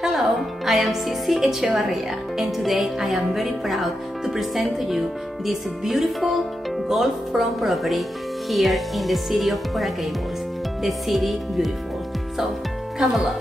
Hello, I am Sissi Echevarria and today I am very proud to present to you this beautiful golf front property here in the city of Coral Gables, the city beautiful. So come along.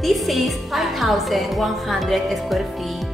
This is 5,100 square feet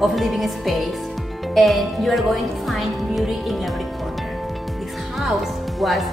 of living space and you are going to find beauty in house was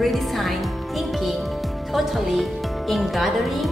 redesigned thinking totally in gathering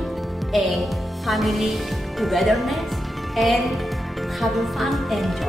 and family togetherness and having fun and.